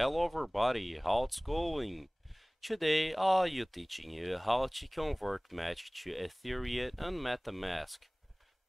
Hello everybody, how's it's going? Today I'll be teaching you how to convert MATIC to Ethereum and MetaMask.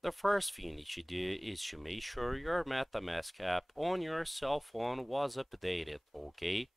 The first thing you need to do is to make sure your MetaMask app on your cell phone was updated, okay?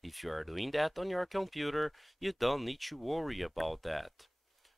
If you are doing that on your computer, you don't need to worry about that.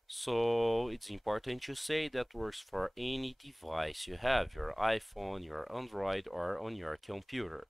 So it's important to say that works for any device you have, your iPhone, your Android or on your computer.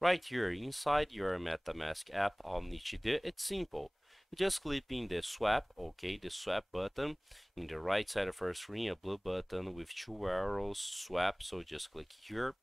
Right here inside your MetaMask app, to do, it's simple. Just click in the swap, okay, the swap button. In the right side of our screen, a blue button with two arrows, swap, so just click here.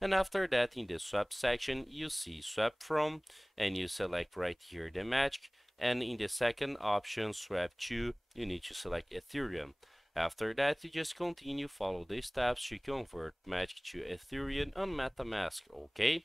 And after that, in the swap section, you see swap from, and you select right here the matic and in the second option swap to you need to select ethereum after that you just continue follow the steps to convert matic to ethereum on metamask okay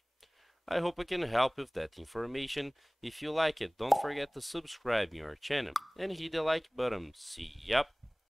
i hope i can help with that information. If you like it don't forget to subscribe to our channel and hit the like button. See ya